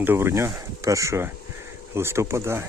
Доброго дня, 1 листопада.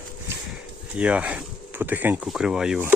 Я потихеньку вкриваю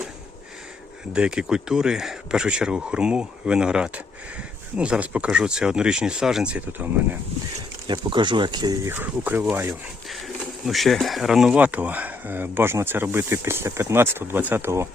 деякі культури, в першу чергу хурму, виноград. Ну, зараз покажу це однорічні саджанці тут у мене. Я покажу, як я їх укриваю. Ну, ще ранувато. Е, Бажано це робити після 15-20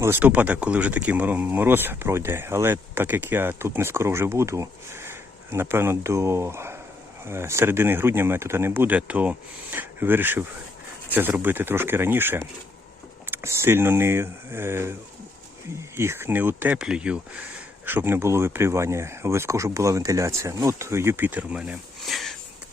листопада, коли вже такий мороз пройде. Але так як я тут не скоро вже буду, напевно, до е, середини грудня мене тут не буде, то вирішив це зробити трошки раніше. Сильно не, е, їх не утеплюю, щоб не було випрівання. Обов'язково, щоб була вентиляція. Ну, от Юпітер у мене.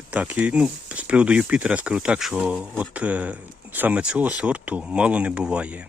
Так, і, ну, з приводу Юпітера скажу так, що от е, саме цього сорту мало не буває.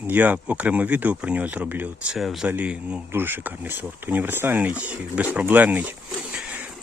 Я окреме відео про нього зроблю. Це взагалі ну, дуже шикарний сорт. Універсальний, безпроблемний.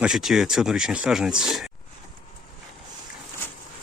Значить, е, це однорічний саджанець.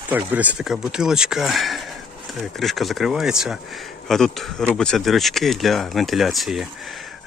Так, береться така бутилочка, та кришка закривається, а тут робляться дирочки для вентиляції.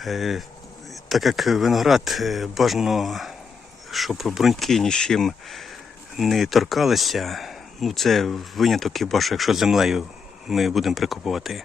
Е, Так як виноград е, бажано, щоб бруньки ні з чим не торкалися, ну це виняток хіба що якщо землею ми будемо прикопувати.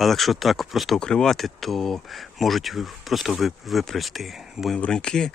Але якщо так просто укривати, то можуть просто ви- випрести бруньки,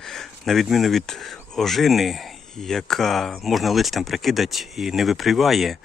на відміну від ожини, яка можна листям прикидати і не випріває,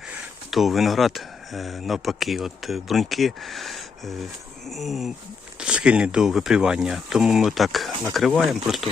то виноград е, навпаки, от е, бруньки е, схильні до випрівання. Тому ми так накриваємо просто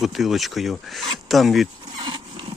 бутилочкою. Там від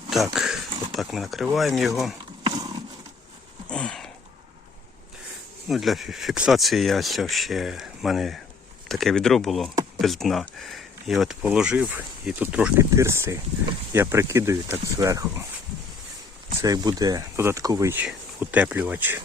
так, отак ми накриваємо його. Ну, для фіксації я ще в мене таке відро було без дна. Я от положив і тут трошки тирси. Я прикидаю так зверху. Це буде додатковий утеплювач.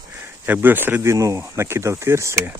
Якби я всередину накидав тирси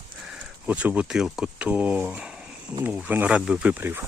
у цю бутилку, то ну, виноград би випрів.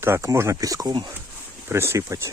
Так, можна піском присипати.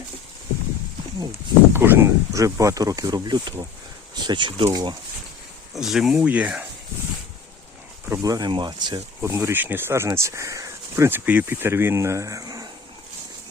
Кожен вже багато років роблю, то все чудово зимує. Проблем нема. Це однорічний саджанець. В принципі, Юпітер він е,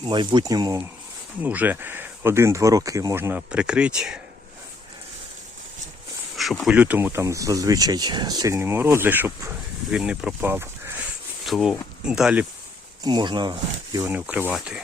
в майбутньому ну, вже один-два роки можна прикрити. Щоб у лютому там зазвичай сильні морози, щоб він не пропав, то далі можна його не вкривати.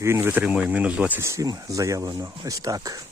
Він витримує мінус 27 заявлено. Ось так.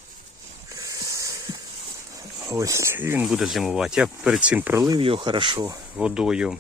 Ось, і він буде зимувати. Я перед цим пролив його хорошо водою.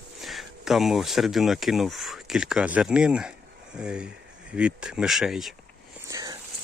Там всередину кинув кілька зернин е, від мишей.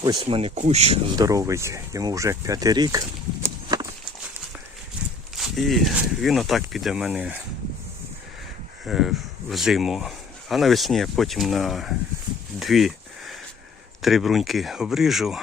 Ось в мене кущ здоровий, йому вже п'ятий рік. І він отак піде в мене е, в зиму. А навесні потім на дві три бруньки обріжу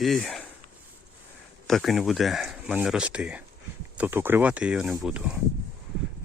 і так він буде в мене рости. Тобто укривати я його не буду.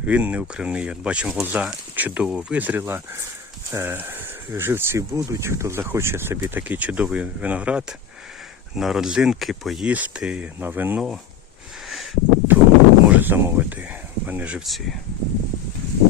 Він не укривний. От бачимо, лоза чудово визріла. Е, живці будуть, хто захоче собі такий чудовий виноград на родзинки поїсти, на вино, то може замовити в мене живці.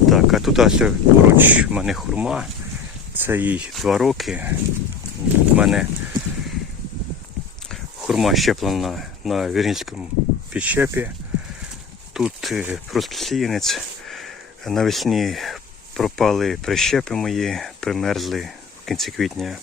Так, а тут ось поруч в мене хурма. Це їй два роки. У мене хурма щеплена на Вірнському підщепі. Тут е, просто сіянець. Навесні пропали прищепи мої, примерзли в кінці квітня.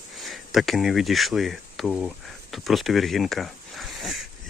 Так і не відійшли, то тут просто віргінка.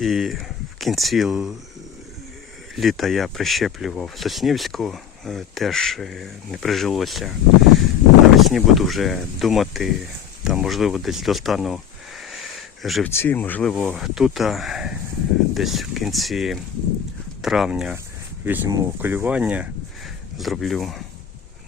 І в кінці літа я прищеплював Соснівську, е, теж е, не прижилося. Навесні буду вже думати, там, можливо, десь достану живці, можливо, тут десь в кінці травня візьму колювання, зроблю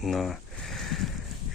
на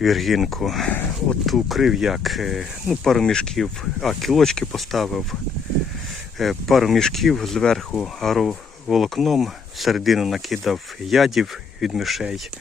віргінку. От укрив як, е, ну, пару мішків, а кілочки поставив, е, пару мішків зверху агроволокном, всередину накидав ядів від мишей.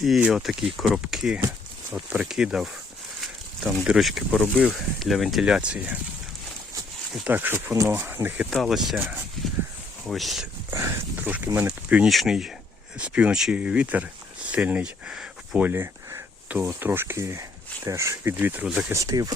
І отакі коробки от прикидав, там дирочки поробив для вентиляції. І так, щоб воно не хиталося. Ось трошки в мене північний з півночі вітер сильний. В полі, то трошки теж від вітру захистив.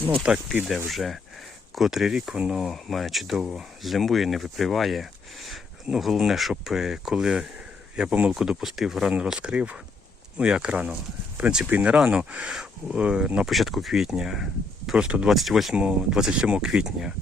Ну так піде вже котрий рік, воно має чудово зимує, не виприває. Ну, головне, щоб е, коли я помилку допустив, рано розкрив. Ну як рано, в принципі, не рано, е, на початку квітня, просто 28-27 квітня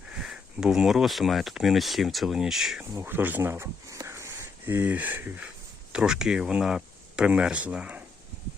був мороз, у мене тут мінус 7 цілу ніч, ну хто ж знав. І трошки вона примерзла.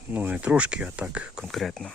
Ну не трошки, а так конкретно.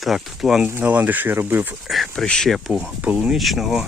Так, тут на ландиші я робив прищепу полуничного.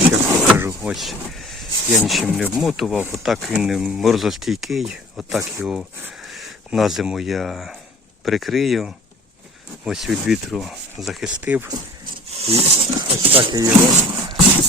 Зараз покажу. Ось я нічим не вмотував, отак він морозостійкий, отак його на зиму я прикрию. Ось від вітру захистив. І ось так я його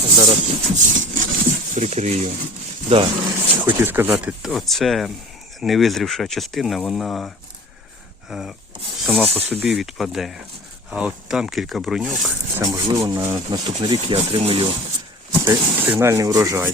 зараз прикрию. Да, хотів сказати, оце невизрівша частина, вона е, сама по собі відпаде. А от там кілька бруньок, це можливо на наступний рік я отримую сигнальний урожай.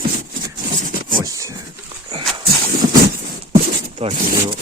Ось. Так його.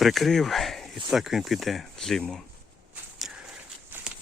Прикрив і так він піде в зиму.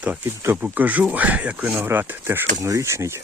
Так, і тут покажу, як виноград теж однорічний.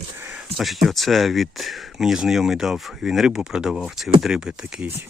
Значить, оце від мені знайомий дав, він рибу продавав, це від риби такий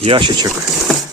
ящичок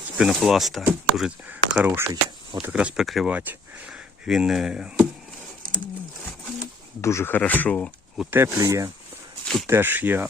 з пінопласта, дуже хороший. От якраз прикривати. Він е, дуже хорошо утеплює. Тут теж я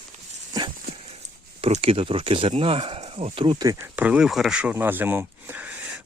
прокидав трошки зерна, отрути, пролив хорошо на зиму.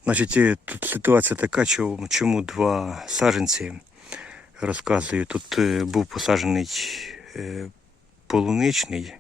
Значить, тут ситуація така, чому, два саженці розказую. Тут е, був посаджений е, полуничний,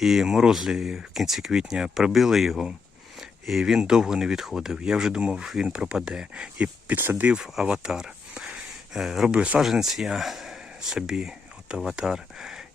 і морози в кінці квітня прибили його, і він довго не відходив. Я вже думав, він пропаде. І підсадив аватар. Е, Робив саджанець я собі, от аватар,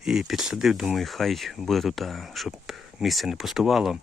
і підсадив, думаю, хай буде тут, щоб місце не пустувало.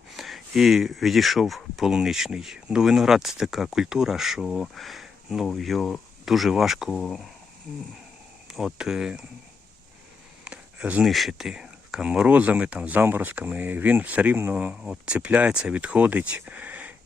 І відійшов полуничний. Ну, виноград це така культура, що ну, його дуже важко от, е, знищити там, морозами, там, заморозками. Він все рівно от, цепляється, відходить.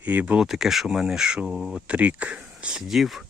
І було таке, що в мене що от рік сидів,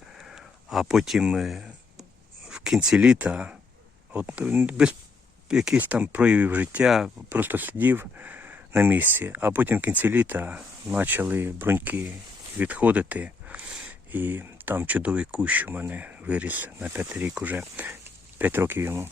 а потім е, в кінці літа, от, без якихось там проявів життя, просто сидів на місці, а потім в кінці літа почали бруньки відходити. І там чудовий кущ у мене виріс на п'ятий рік уже, п'ять років йому.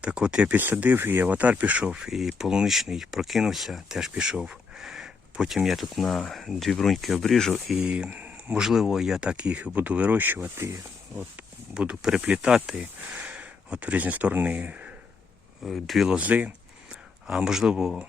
Так от я підсадив, і аватар пішов, і полуничний прокинувся, теж пішов. Потім я тут на дві бруньки обріжу і можливо я так їх буду вирощувати. От буду переплітати от в різні сторони е, дві лози, а можливо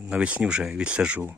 навесні вже відсажу.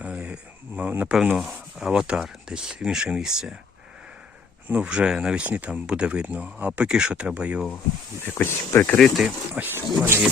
Е, Напевно, аватар десь в інше місце. Ну, вже навесні там буде видно. А поки що треба його якось прикрити. Ось у мене є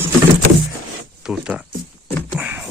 тут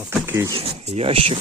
отакий ящик.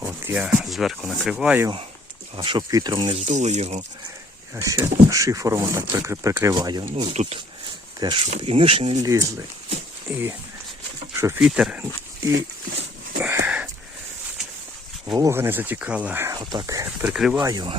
От я зверху накриваю, а щоб вітром не здуло його, я ще шифером так прикриваю. Ну тут теж, щоб і миші не лізли, і щоб вітер, і волога не затікала. Отак прикриваю.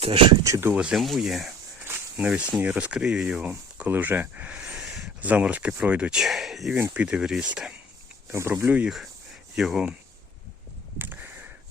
Теж чудово зимує. Навесні розкрию його, коли вже заморозки пройдуть, і він піде в ріст. Оброблю їх, його.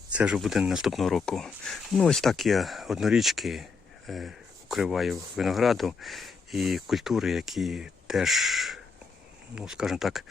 Це вже буде наступного року. Ну, ось так я однорічки е, укриваю винограду і культури, які теж, ну, скажімо так,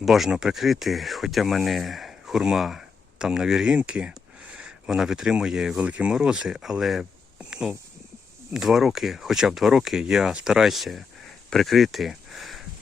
бажано прикрити. Хоча в мене хурма там на віргінки, вона витримує великі морози, але ну, два роки, хоча б два роки, я стараюся прикрити,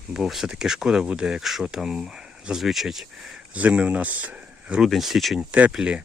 бо все-таки шкода буде, якщо там зазвичай зими у нас грудень, січень теплі,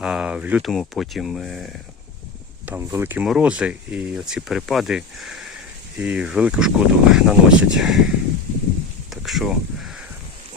а в лютому потім е, там великі морози і оці перепади і велику шкоду наносять. Що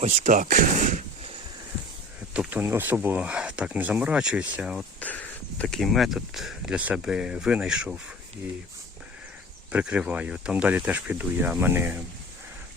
ось так. Тобто особо так не заморачуюся. От такий метод для себе винайшов і прикриваю. Там далі теж піду. Я мене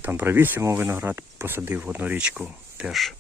Там бравісімо виноград посадив одну річку теж.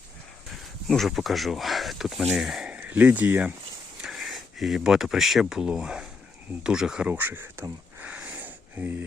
Ну, вже покажу. Тут в мене Лідія і багато прищеп було дуже хороших. Там і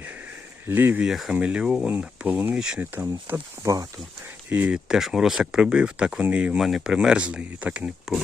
Лівія, Хамелеон, Полуничний, там та багато. І теж мороз як прибив, так вони в мене примерзли і так і не, по,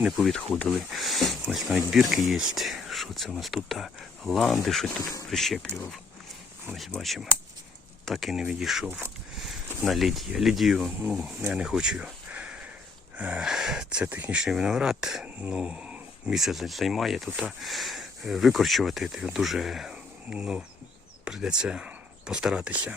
не повідходили. Ось навіть бірки є. Що це у нас тут? Ланди, щось тут прищеплював. Ось бачимо. Так і не відійшов на Лідію. Лідію, ну, я не хочу. Е, Це технічний виноград. Ну, місяць займає тут. е, Викорчувати дуже ну, прийдеться постаратися.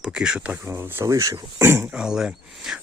Поки що так залишив, але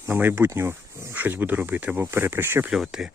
на майбутнє щось буду робити або переприщеплювати.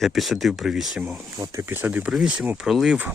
Я підсадив бровісіму. От я підсадив бровісіму, пролив,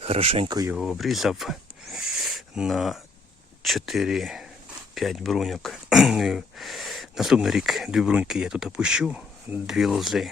хорошенько його обрізав на 4-5 бруньок. Ну, Наступний рік дві бруньки я тут опущу, дві лози.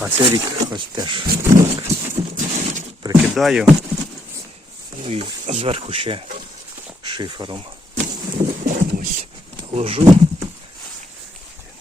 А цей рік ось теж прикидаю. Ну і зверху ще шифером. Ось ложу.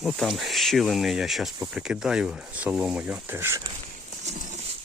Ну там щілини я зараз поприкидаю соломою теж.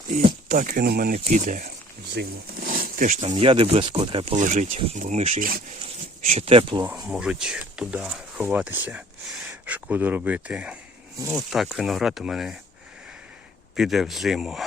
І так він у мене піде в зиму. Теж там яди близько треба положити, бо миші ще тепло можуть туди ховатися, шкоду робити. Ну так виноград у мене піде в зиму.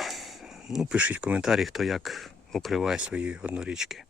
Ну, пишіть в коментарі, хто як укриває свої однорічки.